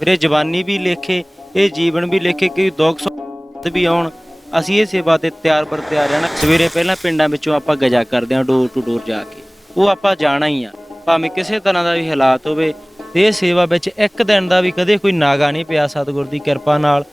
ਵੀਰੇ ਜਵਾਨੀ ਵੀ ਲੇਖੇ, ਇਹ ਜੀਵਨ ਵੀ ਲੇਖੇ ਕਿ ਦੁੱਖ ਸੁੱਖ ਵੀ ਆਉਣ। ਅਸੀਂ ਇਹ ਸੇਵਾ ਤੇ ਤਿਆਰ ਪਰ ਤਿਆਰ ਰਹਿਣਾ। ਸਵੇਰੇ ਪਹਿਲਾਂ ਪਿੰਡਾਂ ਵਿੱਚੋਂ ਆਪਾਂ ਗਜਾ ਕਰਦੇ ਹਾਂ ਡੋਰ ਟੂ ਡੋਰ ਜਾ ਕੇ। ਉਹ ਆਪਾਂ ਜਾਣਾ ਹੀ ਆ। ਭਾਵੇਂ ਕਿਸੇ ਤਰ੍ਹਾਂ ਦਾ ਵੀ ਹਾਲਾਤ ਹੋਵੇ, ਇਹ ਸੇਵਾ ਵਿੱਚ ਇੱਕ ਦਿਨ ਦਾ ਵੀ ਕਦੇ ਕੋਈ ਨਾਗਾ ਨਹੀਂ ਪਿਆ। ਸਤਿਗੁਰ ਦੀ ਕਿਰਪਾ ਨਾਲ।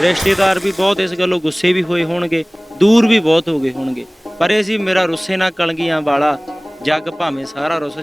ਰਿਸ਼ਤੇਦਾਰ ਵੀ ਬਹੁਤ ਇਸ ਗੱਲੋਂ ਗੁੱਸੇ ਵੀ ਹੋਏ ਹੋਣਗੇ, ਦੂਰ ਵੀ ਬਹੁਤ ਹੋ ਗਏ ਹੋਣਗੇ। ਪਰ ਇਹ ਸੀ, ਮੇਰਾ ਰੁੱਸੇ ਨਾ ਕਲਗੀਆਂ ਵਾਲਾ, ਜੱਗ ਭਾਵੇਂ ਸਾਰਾ ਰੁੱਸ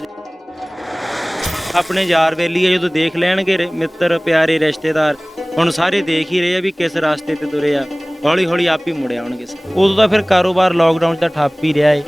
ਆਪਣੇ ਯਾਰ ਵੇਲੀਏ ਜਦੋਂ ਦੇਖ ਲੈਣਗੇ ਰੇ- ਮਿੱਤਰ, ਪਿਆਰੇ ਰਿਸ਼ਤੇਦਾਰ, ਹੁਣ ਸਾਰੇ ਦੇਖ ਹੀ ਰਹੇ ਆ ਵੀ ਕਿਸ ਰਾਸਤੇ ਤੇ ਤੁਰੇ ਆ। ਹੌਲੀ ਹੌਲੀ ਆਪ ਹੀ ਮੁੜ ਆਉਣਗੇ ਉਦੋਂ ਤਾਂ ਫਿਰ ਕਾਰੋਬਾਰ ਲੋਕਡਾਊਨ 'ਚ ਤਾਂ ਠੱਪ ਹੀ ਰਿਹਾ ਏ।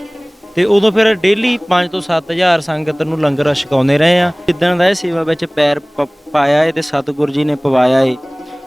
ਤੇ ਉਦੋਂ ਫਿਰ ਡੇਲੀ 5 ਤੋਂ 7000 ਸੰਗਤ ਨੂੰ ਲੰਗਰ ਛਕਾਉਂਦੇ ਰਹੇ ਆ। ਜਿੱਦਣ ਦਾ ਇਹ ਸੇਵਾ ਵਿੱਚ ਪੈਰ ਪ- ਪਾਇਆ ਏ ਤੇ ਸਤਿਗੁਰ ਜੀ ਨੇ ਪਵਾਇਆ ਏ।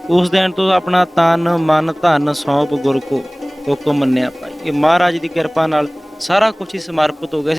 ਉਸ ਦਿਨ ਤੋਂ ਆਪਣਾ ਤਨ, ਮਨ, ਧਨ, ਸੌਂਪ, ਗੁਰ ਕੋ ਹੁਕਮ ਮੰਨਿਆ ਭਾਈ। ਇਹ ਮਹਾਰਾਜ ਦੀ ਕਿਰਪਾ ਨਾਲ ਸਾਰਾ ਕੁਝ ਹੀ ਸਮਰਪਿਤ ਹੋ ਗਿਆ।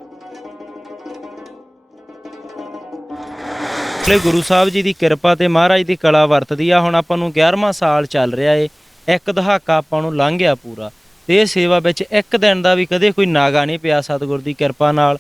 ਲਈ ਗੁਰੂ ਸਾਹਿਬ ਜੀ ਦੀ ਕਿਰਪਾ ਤੇ ਮਹਾਰਾਜ ਦੀ ਕਲਾ ਵਰਤਦੀ ਆ, ਹੁਣ ਆਪਾਂ ਨੂੰ 11ਵਾਂ ਸਾਲ ਚੱਲ ਰਿਹਾ ਏ। ਇੱਕ ਦਹਾਕਾ ਆਪਾਂ ਨੂੰ ਲੰਘ ਗਿਆ ਪੂਰਾ। ਤੇ ਇਹ ਸੇਵਾ ਵਿੱਚ ਇੱਕ ਦਿਨ ਦਾ ਵੀ ਕਦੇ ਕੋਈ ਨਾਗਾ ਨਹੀਂ ਪਿਆ ਸਤਿਗੁਰ ਦੀ ਕਿਰਪਾ ਨਾਲ।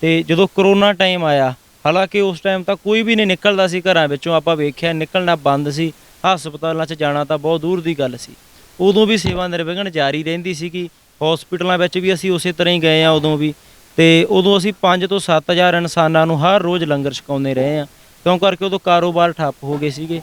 ਤੇ ਜਦੋਂ ਕਰੋਨਾ ਟਾਈਮ ਆਇਆ, ਹਾਲਾਂਕਿ ਉਸ ਟਾਈਮ ਤਾਂ ਕੋਈ ਵੀ ਨਹੀਂ ਨਿਕਲਦਾ ਸੀ ਘਰਾਂ ਵਿੱਚੋਂ। ਆਪਾਂ ਵੇਖਿਆ ਨਿਕਲਣਾ ਬੰਦ ਸੀ। ਹਸਪਤਾਲਾਂ 'ਚ ਜਾਣਾ ਤਾਂ ਬਹੁਤ ਦੂਰ ਦੀ ਗੱਲ ਸੀ। ਉਦੋਂ ਵੀ ਸੇਵਾ ਨਿਰਵਿਘਨ ਜਾਰੀ ਰਹਿੰਦੀ ਸੀਗੀ। ਹਸਪੀਟਲਾਂ ਵਿੱਚ ਵੀ ਅਸੀਂ ਉਸੇ ਤਰ੍ਹਾਂ ਹੀ ਗਏ ਆ ਉਦੋਂ ਵੀ। ਤੇ ਉਦੋਂ ਅਸੀਂ 5 ਤੋਂ 7000 ਇਨਸਾਨਾਂ ਨੂੰ ਹਰ ਰੋਜ਼ ਲੰਗਰ ਛਕਾਉਂਦੇ ਰਹੇ ਆ। ਕਿਉਂ ਕਰਕੇ ਉਦੋਂ ਕਾਰੋਬਾਰ ਠੱਪ ਹੋ ਗਏ ਸੀਗੇ।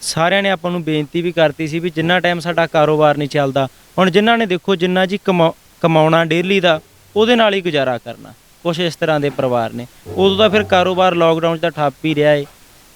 ਸਾਰਿਆਂ ਨੇ ਆਪਾਂ ਨੂੰ ਬੇਨਤੀ ਵੀ ਕਰਤੀ ਸੀ ਵੀ ਜਿੰਨਾ ਟਾਈਮ ਸਾਡਾ ਕਾਰੋਬਾਰ ਨਹੀਂ ਚੱਲਦਾ, ਹੁਣ ਜਿਨ੍ਹਾਂ ਨੇ ਦੇਖੋ ਜਿੰਨਾ ਜੀ ਕਮਾ- ਕਮਾਉਣਾ ਡੇਲੀ ਦਾ, ਉਹਦੇ ਨਾਲ ਹੀ ਗੁਜ਼ਾਰਾ ਕਰਨਾ, ਕੁਛ ਇਸ ਤਰ੍ਹਾਂ ਦੇ ਪਰਿਵਾਰ ਨੇ। ਉਦੋਂ ਤਾਂ ਫਿਰ ਕਾਰੋਬਾਰ ਲੋਕਡਾਊਨ 'ਚ ਤਾਂ ਠੱਪ ਹੀ ਰਿਹਾ ਏ।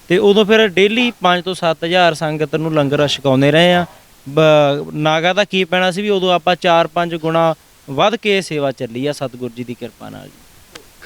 ਤੇ ਉਦੋਂ ਫਿਰ ਡੇਲੀ 5 ਤੋਂ 7000 ਸੰਗਤ ਨੂੰ ਲੰਗਰ ਛਕਾਉਂਦੇ ਰਹੇ ਆ। ਬ- ਨਾਗਾ ਦਾ ਕੀ ਪੈਣਾ ਸੀ ਵੀ ਉਦੋਂ ਆਪਾਂ 4-5 ਗੁਣਾ ਵੱਧ ਕੇ ਇਹ ਸੇਵਾ ਚੱਲੀ ਆ, ਸਤਿਗੁਰੂ ਜੀ ਦੀ ਕਿਰਪਾ ਨਾਲ। ਜੀ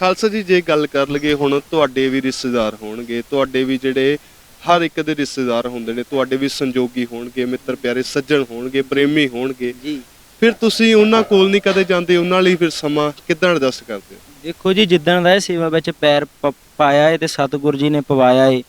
ਖਾਲਸਾ ਜੀ ਜੇ ਗੱਲ ਕਰ ਲਈਏ ਹੁਣ ਤੁਹਾਡੇ ਵੀ ਰਿਸ਼ਤੇਦਾਰ ਹੋਣਗੇ ਤੁਹਾਡੇ ਵੀ ਜਿਹੜੇ ਹਰ ਇੱਕ ਦੇ ਰਿਸ਼ਤੇਦਾਰ ਹੁੰਦੇ ਨੇ ਤੁਹਾਡੇ ਵੀ ਸੰਜੋਗੀ ਹੋਣਗੇ ਮਿੱਤਰ ਪਿਆਰੇ ਸੱਜਣ ਹੋਣਗੇ ਪ੍ਰੇਮੀ ਹੋਣਗੇ। ਜੀ। ਫਿਰ ਤੁਸੀਂ ਉਹਨਾਂ ਕੋਲ ਨਹੀਂ ਕਦੇ ਜਾਂਦੇ ਉਹਨਾਂ ਲਈ ਫਿਰ ਸਮਾਂ ਕਿੱਦਾਂ ਐਡਜਸਟ ਕਰਦੇ ਹੋ? ਦੇਖੋ ਜੀ ਜਿੱਦਣ ਦਾ ਇਹ ਸੇਵਾ ਵਿੱਚ ਪੈਰ ਪ- ਪਾਇਆ ਏ ਤੇ ਸਤਿਗੁਰ ਜੀ ਨੇ ਪਵਾਇਆ ਏ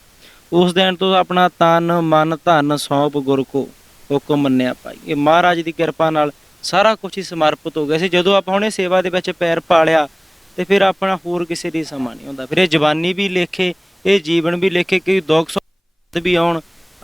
ਉਸ ਦਿਨ ਤੋਂ ਆਪਣਾ ਤਨ ਮਨ ਧਨ ਸੌਂਪ ਗੁਰ ਕੋ ਹੁਕਮ ਮੰਨਿਆ ਭਾਈ। ਇਹ ਮਹਾਰਾਜ ਦੀ ਕਿਰਪਾ ਨਾਲ ਸਾਰਾ ਕੁਝ ਹੀ ਸਮਰਪਿਤ ਹੋ ਗਿਆ ਸੀ। ਜਦੋਂ ਆਪਾਂ ਹੁਣ ਇਹ ਸੇਵਾ ਦੇ ਵਿੱਚ ਪੈਰ ਪਾ ਲਿਆ ਤੇ ਫਿਰ ਆਪਣਾ ਹੋਰ ਕਿਸੇ ਦੀ ਸਮਾਂ ਨਹੀਂ ਹੁੰਦਾ। ਫਿਰ ਇਹ ਜਵਾਨੀ ਵੀ ਲੇਖੇ, ਇਹ ਜੀਵਨ ਵੀ ਲੇਖੇ ਕਿ ਦੁੱਖ ਸੁੱਖ ਵੀ ਆਉਣ।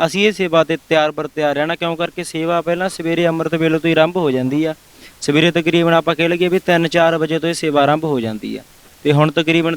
ਅਸੀਂ ਇਹ ਸੇਵਾ ਤੇ ਤਿਆਰ ਬਰ ਤਿਆਰ ਰਹਿਣਾ, ਕਿਉਂ ਕਰਕੇ ਸੇਵਾ ਪਹਿਲਾਂ ਸਵੇਰੇ ਅੰਮ੍ਰਿਤ ਵੇਲੇ ਤੋਂ ਹੀ ਆਰੰਭ ਹੋ ਜਾਂਦੀ ਆ। ਸਵੇਰੇ ਤਕਰੀਬਨ ਆਪਾਂ ਕਹਿ ਲਈਏ ਵੀ 3-4 ਵਜੇ ਤੋਂ ਇਹ ਸੇਵਾ ਆਰੰਭ ਹੋ ਜਾਂਦੀ ਆ। ਤੇ ਹੁਣ ਤਕਰੀਬਨ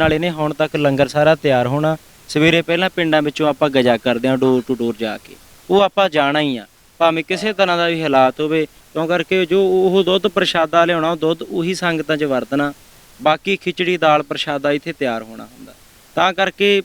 ਨਾਲੇ ਨੇ ਹੁਣ ਤੱਕ ਲੰਗਰ ਸਾਰਾ ਤਿਆਰ ਹੋਣਾ। ਸਵੇਰੇ ਪਹਿਲਾਂ ਪਿੰਡਾਂ ਵਿੱਚੋਂ ਆਪਾਂ ਗਜਾ ਕਰਦੇ ਹਾਂ ਡੋਰ ਟੂ ਡੋਰ ਜਾ ਕੇ। ਉਹ ਆਪਾਂ ਜਾਣਾ ਹੀ ਆ। ਭਾਵੇਂ ਕਿਸੇ ਤਰ੍ਹਾਂ ਦਾ ਵੀ ਹਾਲਾਤ ਹੋਵੇ, ਕਿਉਂ ਕਰਕੇ ਜੋ ਉਹ ਦੁੱਧ ਪ੍ਰਸ਼ਾਦਾ ਲਿਆਉਣਾ ਉਹ ਦੁੱਧ ਉਹੀ ਸੰਗਤਾਂ 'ਚ ਵਰਤਣਾ। ਬਾਕੀ ਖਿਚੜੀ, ਦਾਲ ਪ੍ਰਸ਼ਾਦਾ ਇੱਥੇ ਤਿਆਰ ਹੋਣਾ ਹੁੰਦਾ। ਤਾਂ ਕਰਕੇ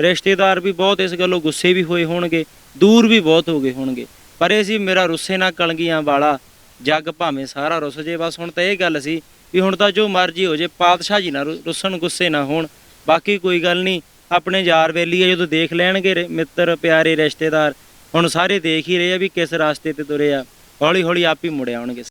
ਰਿਸ਼ਤੇਦਾਰ ਵੀ ਬਹੁਤ ਇਸ ਗੱਲੋਂ ਗੁੱਸੇ ਵੀ ਹੋਏ ਹੋਣਗੇ, ਦੂਰ ਵੀ ਬਹੁਤ ਹੋ ਗਏ ਹੋਣਗੇ। ਪਰ ਇਹ ਸੀ ਮੇਰਾ ਰੁੱਸੇ ਨਾ ਕਲਗੀਆਂ ਵਾਲਾ ਜੱਗ ਭਾਵੇਂ ਸਾਰਾ ਰੁੱਸ ਜੇ, ਬਸ ਹੁਣ ਤਾਂ ਇਹ ਗੱਲ ਸੀ ਵੀ ਹੁਣ ਤਾਂ ਜੋ ਮਰਜ਼ੀ ਹੋ ਜੇ, ਪਾਤਸ਼ਾਹ ਜੀ ਨਾ ਰੁ- ਰੁੱਸਣ ਗੁੱਸੇ ਨਾ ਹੋਣ। ਬਾਕੀ ਕੋਈ ਗੱਲ ਨਹੀਂ, ਆਪਣੇ ਯਾਰ ਵੇਲੀਏ ਜਦੋਂ ਦੇਖ ਲੈਣਗੇ ਮਿੱਤਰ, ਪਿਆਰੇ ਰਿਸ਼ਤੇਦਾਰ, ਹੁਣ ਸਾਰੇ ਦੇਖ ਹੀ ਰਹੇ ਆ ਵੀ ਕਿਸ ਰਸਤੇ ਤੇ ਤੁਰੇ ਆ। ਹੌਲੀ ਹੌਲੀ ਆਪ ਹੀ ਮੁੜ ਆਉਣਗੇ।